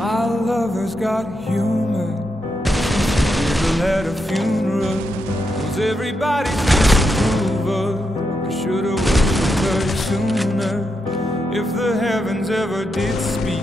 My lover's got humor. She's at a funeral. Was everybody's disapproval. I should've wished her sooner. If the heavens ever did speak,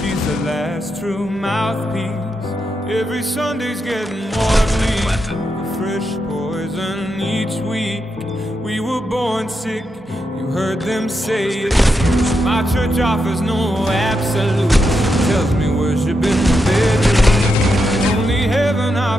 she's the last true mouthpiece. Every Sunday's getting more bleak. Fresh poison each week. We were born sick. You heard them say it. My church offers no absolute.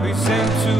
Be sent to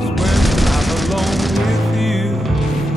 is when I'm alone with you.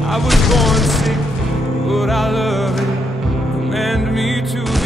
I was born sick, but I love it. Command me to